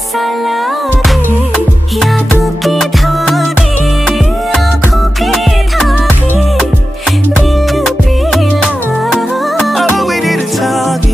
साला